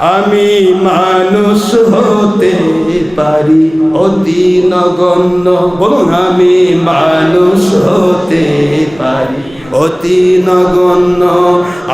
আমি মানুষ হতে পারি অতি নগণ্য বলুন, আমি মানুষ হতে পারি অতি নগণ্য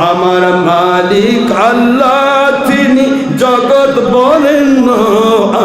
আমার মালিক আল্লাহ, তিনি জগৎ বলেন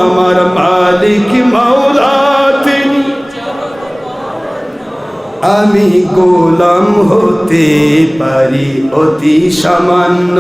আমার মালিক মাওলা, তিনি আমি গোলাম হতে পারি, অতি সামান্য।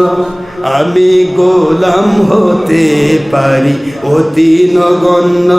আমি গোলাম হতে পারি অতি নগণ্য।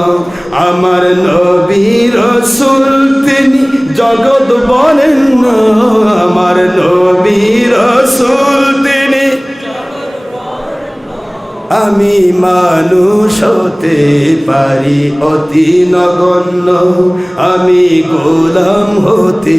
আমার নবীর সুলতিনি জগৎ আমি মানুষ হতে পারি, অতি নগণ্য। আমি গোলাম হতে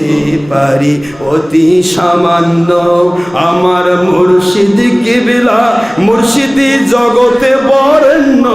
পারি, অতি সামান্য। আমার মুর্শিদ কিবিলা, মুর্শিদি জগতে বরেণ্য।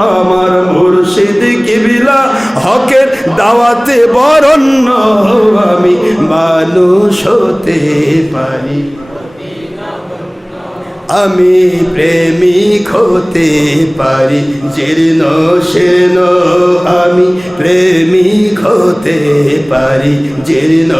আমার মুর্শিদ কিবিলা, হকের দাওয়াতে বরণ্য। আমি মানুষ হতে পারি। আমি প্রেমিক হতে পারি, জীর্ণ, শীর্ণ। আমি প্রেমিক হতে পারি, জীর্ণ,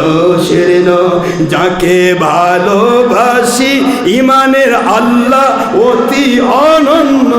শীর্ণ। যাকে ভালোবাসি, ইমানের আল্লাহ অতি অনন্য।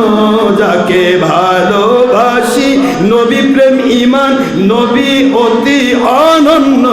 যাকে ভালোবাসি, নবী প্রেম, ইমান, নবী অতি অনন্য।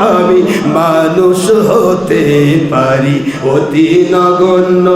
আমি মানুষ হতে পারি, অতি নগণ্য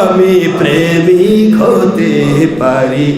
আমি প্রেমিক হতে পারি।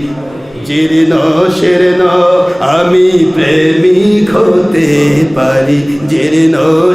জীর্ণ, শীর্ণ আমি প্রেমিক হতে পারি। জীর্ণ,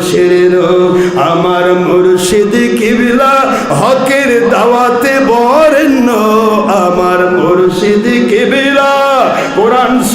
শীর্ণ আমার মুর্শিদ কিবলা হকের দাওয়াতে বরেণ্য। আমার মুর্শিদ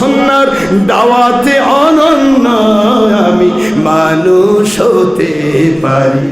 সুন্নার দাওয়াতে অনন্য আমি মানুষ হতে পারি।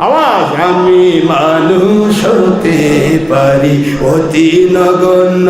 আওয়াজ, আমি মানুষ হতে পারি। অতি নগণ্য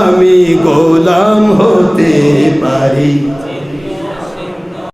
আমি গোলাম হতে পারি।